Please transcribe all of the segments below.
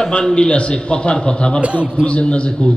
একটা বান্ডিল আছে, কথার কথা, আবার কেউ খুঁজছেন না যে কই।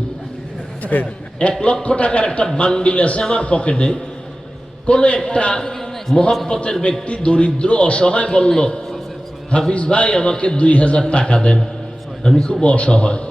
এক লক্ষ টাকার একটা বান্ডিল আছে আমার পকেটে। কোন একটা মোহাব্বতের ব্যক্তি দরিদ্র, অসহায় বলল, হাফিজ ভাই, আমাকে দুই হাজার টাকা দেন। আমি খুব অসহায়।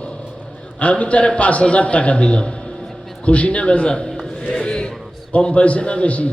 আমি তারে পাঁচ হাজার টাকা দিলাম। খুশি না বেজার? কম পাইছে না বেশি?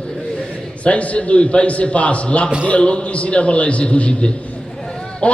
চাইছে দুই, পাইছে পাঁচ লাভ দিয়ে লঙ্গি সিরা বলাইছে খুশিতে।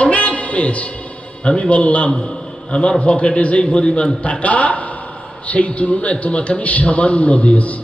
অনেক পেয়েছে। আমি বললাম, আমার পকেটে যেই পরিমাণ টাকা, সেই তুলনায় তোমাকে আমি সামান্য দিয়েছি।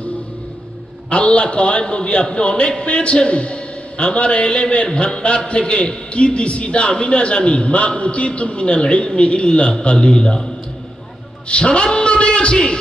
আল্লাহ কয়, নবী, আপনি অনেক পেয়েছেন। আমার এলেমের ভান্ডার থেকে কি দিছি এটা আমি না জানি। মা উতি তুমিনাল ইলমি ইল্লা কালিলা। সামান্য দিয়েছি।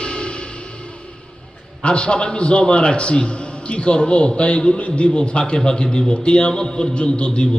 আর সব আমি জমা রাখছি। কি করব? এগুলোই দিব, ফাঁকে ফাঁকে দিব। কিয়ামত পর্যন্ত দিব।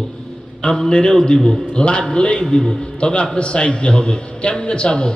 আমনেরেও দিব, লাগলেই দিব, তবে আপনি চাইতে হবে। কেমনে চাবো?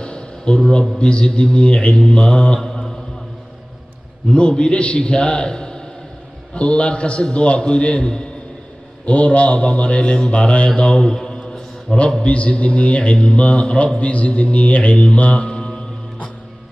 ওর রব্বি জিদিনি ইলমা নবীরে শিখায়, আল্লাহর কাছে দোয়া কইরেন, ও রব, আমার এলেম বাড়ায় দাও। রব্বি জিদিনি ইলমা, রব্বি জিদিনি ইলমা।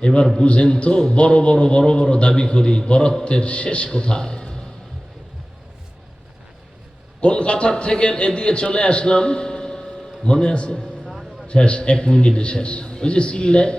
এবার বুঝেন তো, বড় বড় বড় বড় দাবি করি, বরত্বের শেষ কোথায়? কোন কথার থেকে এদিকে চলে আসলাম? মনে আছে? শেষ, এক মিনিটে শেষ। ওই যে চিল্লায়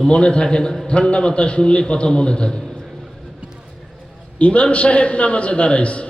মনে থাকে না। ঠান্ডা মাথায় শুনলে কথা মনে থাকে। ইমাম সাহেব নামাজে দাঁড়াইছে।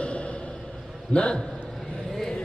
না?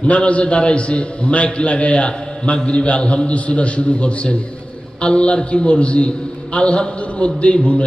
নামাজে দাঁড়াইছে, মাইক লাগাইয়া মাগরিবে আলহামদুসুরা শুরু করছেন। আল্লাহর কি মর্জি? আলহামদুর মধ্যেই ভুল